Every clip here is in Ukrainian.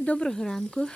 Доброго ранку,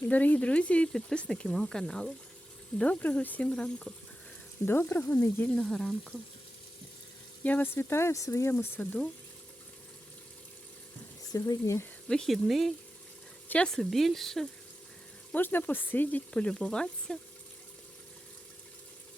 дорогі друзі і підписники мого каналу. Доброго всім ранку, доброго недільного ранку. Я вас вітаю в своєму саду. Сьогодні вихідний, часу більше. Можна посидіти, полюбуватися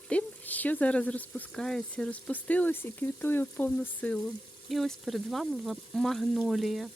тим, що зараз розпускається. Розпустилось і квітує в повну силу. І ось перед вами магнолія.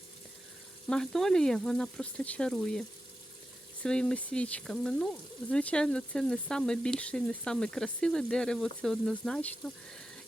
Магнолія, вона просто чарує своїми свічками. Ну, звичайно, це не саме більше і не саме красиве дерево, це однозначно.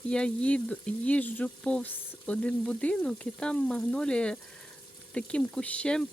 Я їду, їжджу повз один будинок, і там магнолія таким кущем,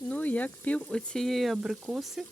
ну, як пів оцієї абрикоси,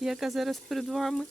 яка зараз перед вами.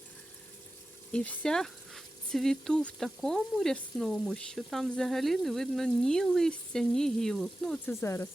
І вся в цвіту в такому рясному, що там взагалі не видно ні листя, ні гілок. Ну, це зараз.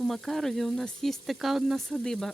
У Макарові у нас є така одна садиба.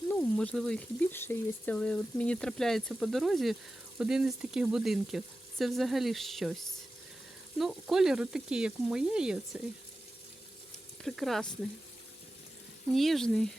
Ну, можливо, їх і більше є, але от мені трапляється по дорозі один із таких будинків. Це взагалі щось. Ну, колір такий, як у моєї, оцей. Прекрасний. Ніжний,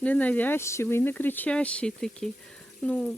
ненавязчивий, не кричащий такий. Ну,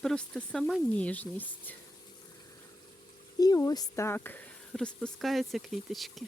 просто сама ніжність. І ось так розпускаються квіточки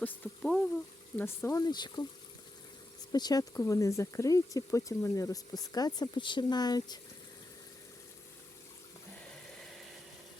поступово на сонечку. Спочатку вони закриті, потім вони розпускатися починають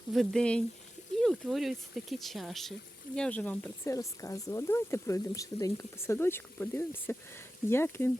вдень і утворюються такі чаші. Я вже вам про це розказувала. Давайте пройдемо швиденько по садочку, подивимося, як він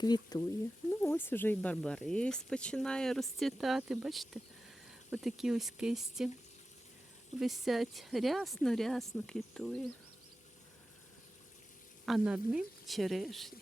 квітує. Ну, ось уже і барбарис починає розцвітати. Бачите, отакі ось кисті висять. Рясно-рясно квітує а над ним черешня.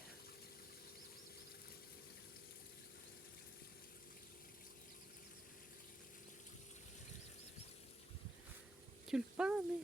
Тюльпани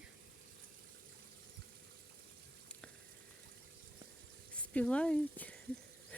співають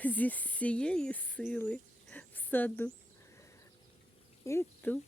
зі всієї сили в саду. І тут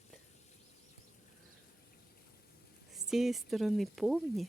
з цієї сторони повні.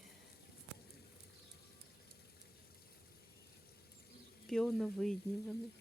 Піоновидні.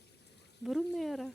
Брунера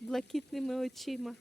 блакитними очима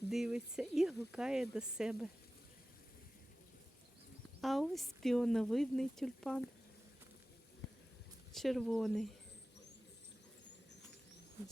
дивиться і гукає до себе. А ось піоновидний тюльпан. Червоний.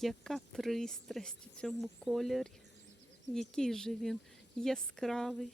Яка пристрасть у цьому кольорі, який же він яскравий.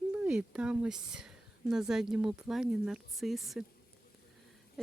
Ну і там ось на задньому плані нарциси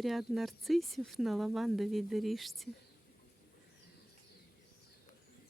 ряд нарцисів на лавандовій доріжці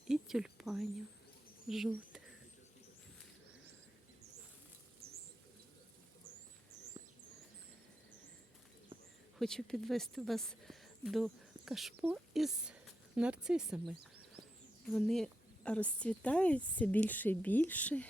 і тюльпанів жовтих. Хочу підвести вас до кашпо із нарцисами. Вони розцвітають все більше і більше.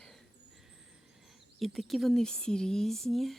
І такі вони всі різні.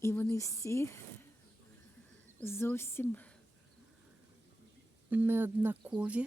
І вони всі зовсім неоднакові.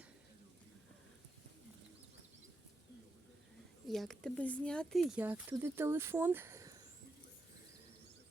Як тебе зняти? Як туди телефон?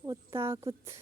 От так от.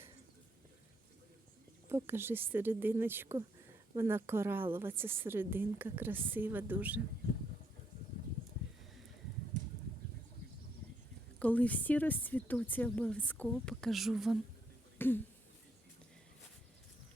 Покажи серединочку. Вона коралова, ця серединка, красива дуже. Коли всі розцвітуться, обов'язково покажу вам.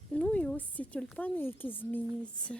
Ну і ось ці тюльпани, які змінюються.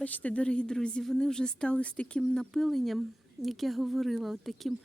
Бачите, дорогі друзі, вони вже стали з таким напиленням, як я говорила, от таким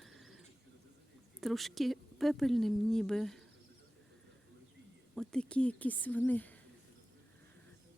трошки пепельним, ніби. От такі якісь вони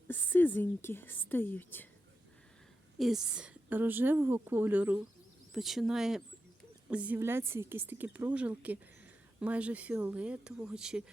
сизенькі стають. Із рожевого кольору починає з'являються якісь такі прожилки майже фіолетового чи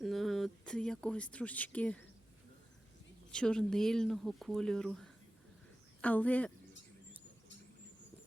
ну, от якогось трошечки чорнильного кольору. Але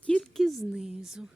тільки знизу.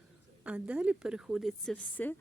А далі переходить це все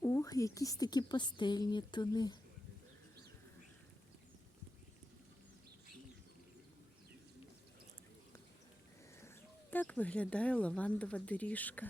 у якісь такі пастельні тони. Так виглядає лавандова доріжка.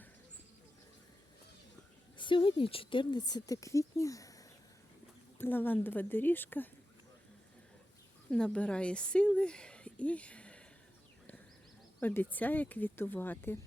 Сьогодні 14 квітня. Лавандова доріжка набирає сили і обіцяє квітувати.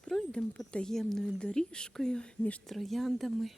Пройдемо потаємною доріжкою між трояндами,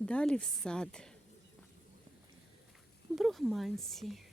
далі в сад. Бругманці.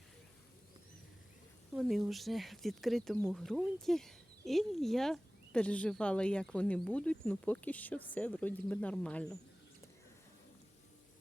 Вони вже в відкритому ґрунті, і я переживала, як вони будуть, ну поки що все вроді би нормально.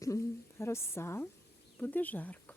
Роса буде жарко.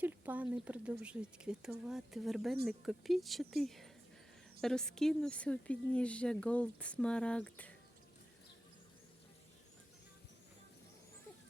Тюльпани продовжують квітувати, вербенник копійчатий розкинувся у підніжжя Голд Смарагд.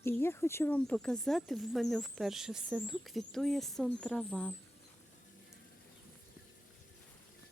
І я хочу вам показати, в мене вперше в саду квітує сон трава.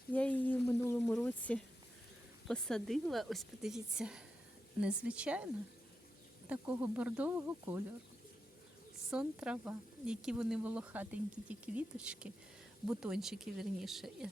Я її в минулому році посадила, ось подивіться, незвичайно такого бордового кольору. Сон трава, які вони волохатенькі, ті квіточки, бутончики вірніше, і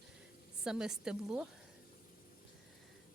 саме стебло.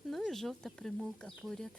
Ну і жовта примулка поряд.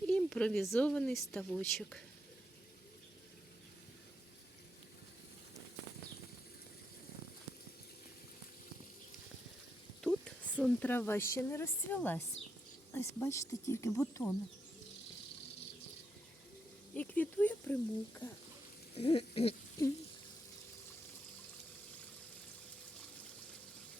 Імпровізований ставочок. Тут сон трава ще не розцвілась. Ось бачите, тільки бутони. І квітує примулка.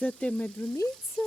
Зате медуниця,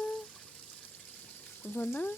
вона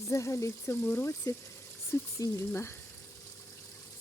взагалі в цьому році суцільна.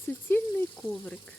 Суцільний коврик.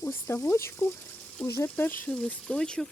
У ставочку уже перший листочок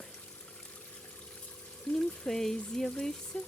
німфеї з'явився.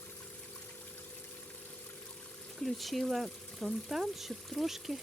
Включила фонтан, щоб трошки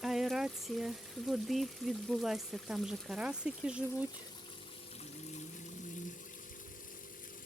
аерація води відбулася. Там же карасики живуть.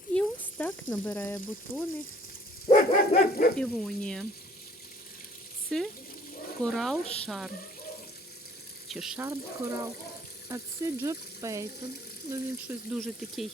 І ось так набирає бутони півонія. Це корал шарм. Чи шарм корал. А це Джордж Пейтон. Ну він щось дуже такий,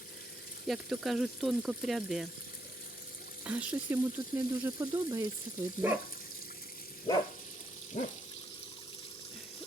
як то кажуть, тонко пряде. А щось йому тут не дуже подобається, видно.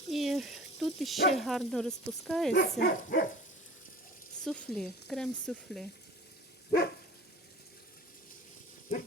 І тут іще гарно розпускається суфле, крем-суфле.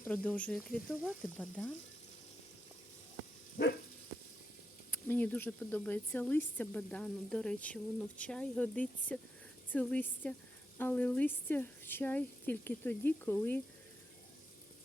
Продовжує квітувати бадан. Мені дуже подобається листя бадану. До речі, воно в чай годиться, це листя, але листя в чай тільки тоді, коли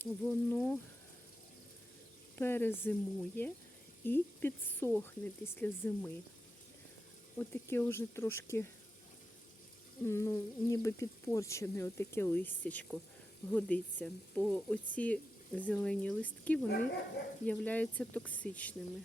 воно перезимує і підсохне після зими. Отаке вже трошки, ну, ніби підпорчене отаке листячко годиться. Бо оці зелені листки, вони являються токсичними.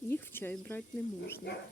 Їх в чай брати не можна.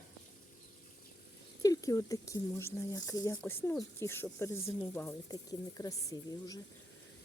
Тільки отакі можна як, якось, ну ті, що перезимували, такі некрасиві вже.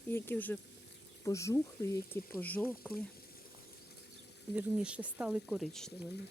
Які вже пожухли, які пожовкли. Вірніше, стали коричневими.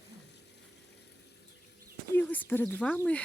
І ось перед вами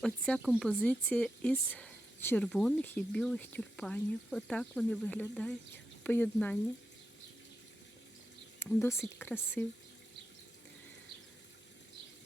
оця композиція із червоних і білих тюльпанів. Отак вони виглядають в поєднанні. Досить красиво.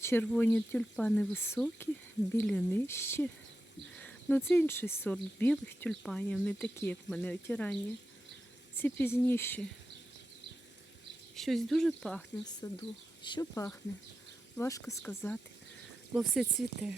Червоні тюльпани високі, білі нижчі. Ну, це інший сорт білих тюльпанів, не такі, як в мене оті ранні. Ці пізніші. Щось дуже пахне в саду. Що пахне? Важко сказати, бо все цвіте.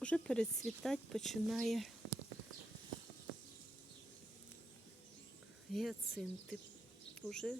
Уже перецвітати починає гіацинти. Уже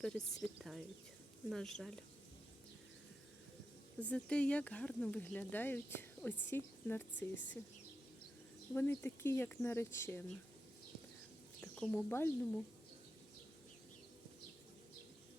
перецвітають, на жаль. Зате як гарно виглядають оці нарциси. Вони такі, як наречена. В такому бальному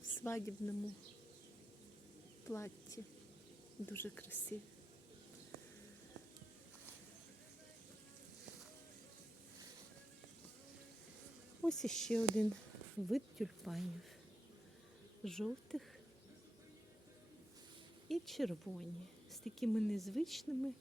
свадібному платті. Дуже красиві. Ось іще один вид тюльпанів. Жовтих червоні. З такими незвичними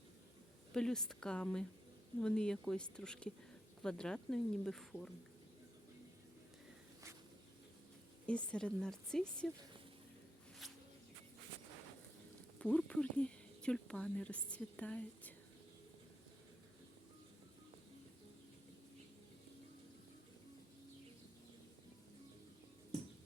пелюстками. Вони якоїсь трошки квадратної ніби форми. І серед нарцисів пурпурні тюльпани розцвітають.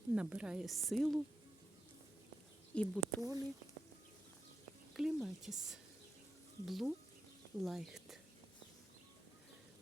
Набирає силу і бутони кліматіс Blue Light.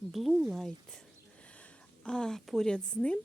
Blue Light. А поряд з ним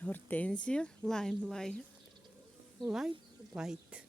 гортензія Limelight. Limelight.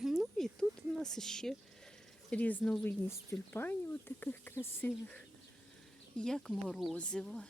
Ну і тут у нас ще різновидність тюльпанів таких красивих, як морозиво.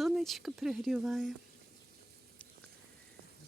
Сонечко пригріває.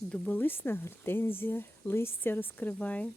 Дуболисна гортензія, листя розкриває.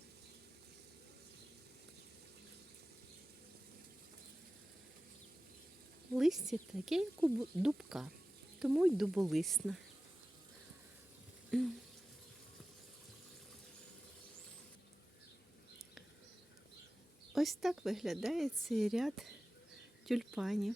Листя таке, як у дубка, тому й дуболисна. Ось так виглядає цей ряд тюльпанів,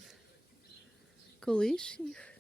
колишніх,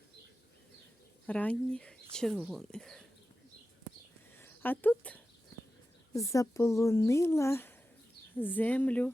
ранніх, червоних. А тут заполонила землю,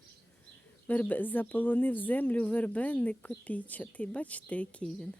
вербе, заполонив землю вербенник копійчатий. Бачите, який він.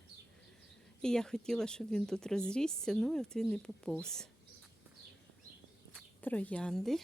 І я хотіла, щоб він тут розрісся, ну і от він і поповз. Троянди.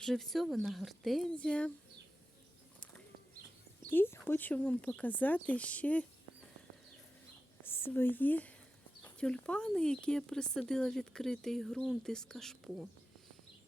Живцьована гортензія. І хочу вам показати ще свої тюльпани, які я присадила в відкритий ґрунт із кашпо.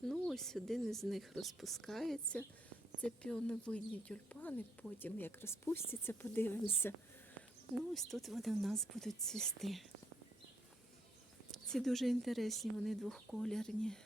Ну, ось один із них розпускається. Це піоновидні тюльпани. Потім, як розпустяться, подивимося. Ну, ось тут вони у нас будуть цвісти. Ці дуже інтересні, вони двохколірні.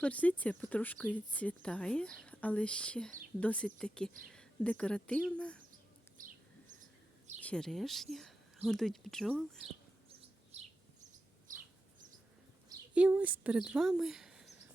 Форзиція потрошку відцвітає, але ще досить таки декоративна. Черешня, гудуть бджоли. І ось перед вами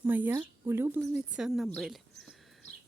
моя улюблениця Набель.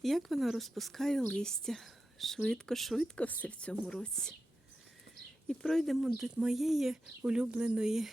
Як вона розпускає листя. Швидко-швидко все в цьому році. І пройдемо до моєї улюбленої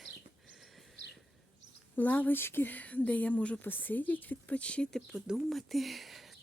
лавочки, де я можу посидіти, відпочити, подумати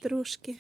трошки.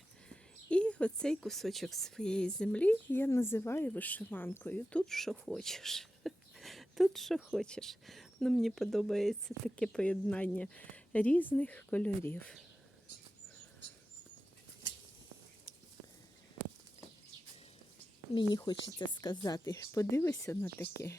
І оцей кусочок своєї землі я називаю вишиванкою. Тут що хочеш. Тут що хочеш. Ну, мені подобається таке поєднання різних кольорів. Мені хочеться сказати, подивися на таке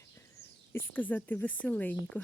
і сказати веселенько.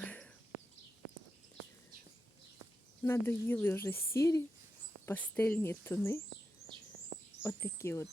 Надоїли вже сірі, пастельні тони, отакі от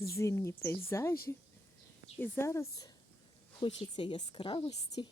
зимні пейзажі. І зараз хочеться яскравості,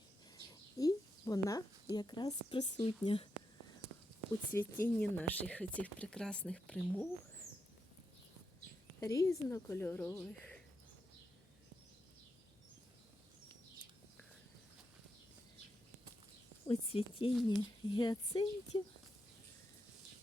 і вона якраз присутня у цвітінні наших оцих прекрасних примов, різнокольорових. У цвітінні гіацинтів.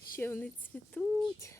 Ще вони цвітуть,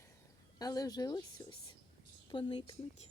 але вже ось-ось поникнуть.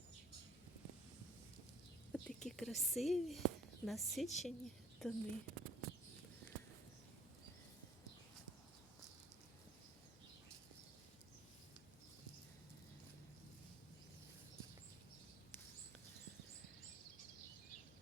Отакі красиві, насичені тони.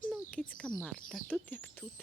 Ну, кицька Марта, тут як тут.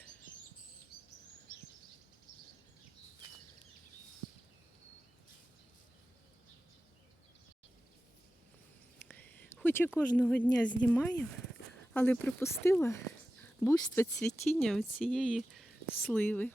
Хоч і кожного дня знімаю, але припустила буйство цвітіння цієї сливи.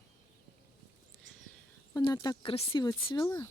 Вона так красиво цвіла,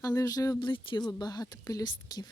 але вже облетіло багато пелюстків.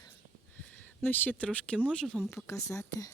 Ну, ще трошки можу вам показати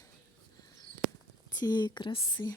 цієї краси.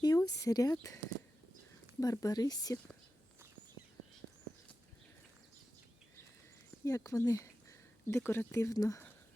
І ось ряд барбарисів. Як вони декоративно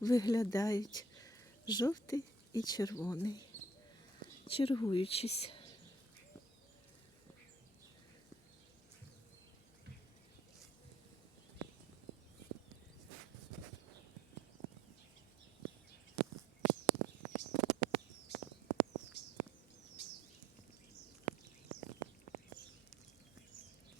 виглядають жовтий і червоний, чергуючись.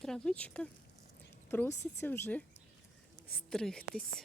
Травичка проситься вже стригтись.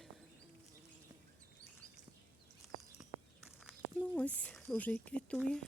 Ну ось уже і квітує.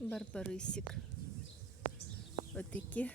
Барбарисик. Отакі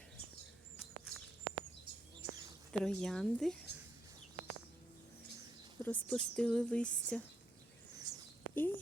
троянди розпустили листя. І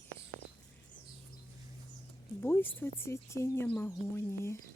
буйство цвітіння магонії.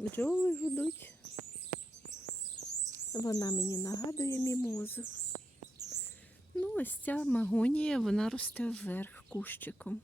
Бджоли гудуть. Вона мені нагадує мімозу. Ну, ось ця магонія, вона росте вверх кущиком.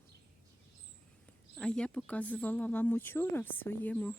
А я показувала вам учора в своєму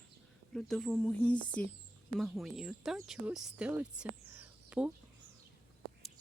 родовому гнізді магонію. Та чогось стелиться по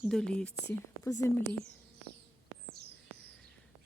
долівці, по землі.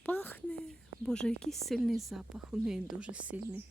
Пахне, боже, який сильний запах. У неї дуже сильний,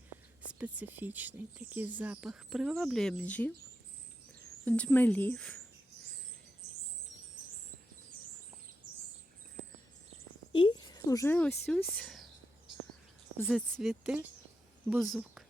специфічний такий запах. Приваблює бджіл, джмелів. І вже ось ось зацвіте бузок.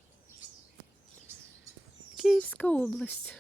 Київська область.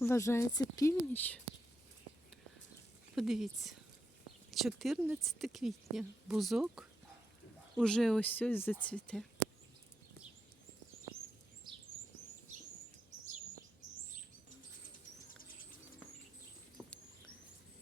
Вважається північ. Подивіться, 14 квітня, бузок уже ось ось зацвіте.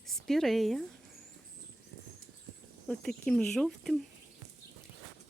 Спірея отаким жовтим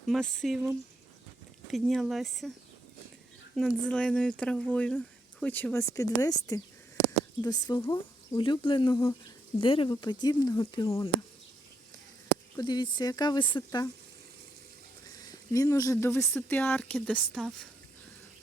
масивом піднялася над зеленою травою. Хочу вас підвести до свого улюбленого деревоподібного піона. Подивіться, яка висота. Він уже до висоти арки достав.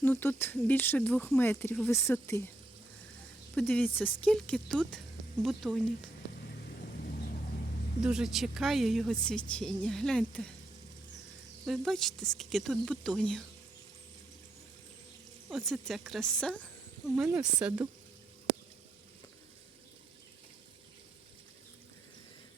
Ну тут більше двох метрів висоти. Подивіться, скільки тут бутонів. Дуже чекаю його цвітіння. Гляньте. Ви бачите, скільки тут бутонів? Оце ця краса у мене в саду.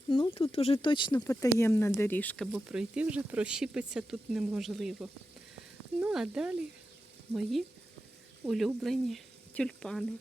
Ну, тут уже точно потаємна доріжка, бо пройти вже прощіпитися тут неможливо. Ну, а далі мої улюблені тюльпани.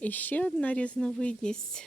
І ще одна різновидність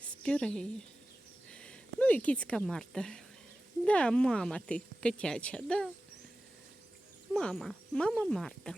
спіреї. Ну і кіцька Марта. Да, мама ти котяча, да. Мама, мама Марта.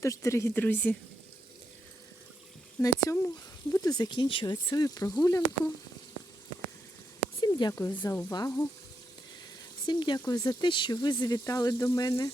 Тож, дорогі друзі, на цьому буду закінчувати свою прогулянку. Всім дякую за увагу. Всім дякую за те, що ви завітали до мене.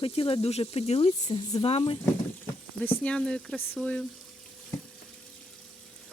Хотіла дуже поділитися з вами весняною красою.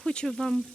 Хочу вам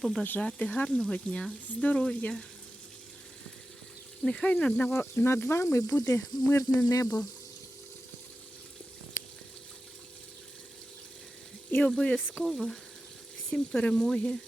побажати гарного дня, здоров'я. Нехай над, вами буде мирне небо. І обов'язково всім перемоги,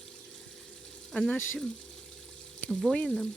а нашим воїнам,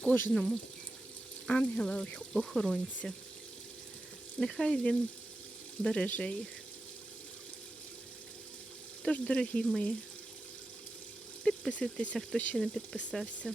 кожному ангела-охоронця. Нехай він береже їх. Тож, дорогі мої, підписуйтеся, хто ще не підписався.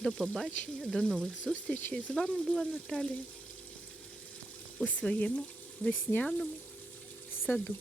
До побачення, до нових зустрічей. З вами була Наталія у своєму весняному саду.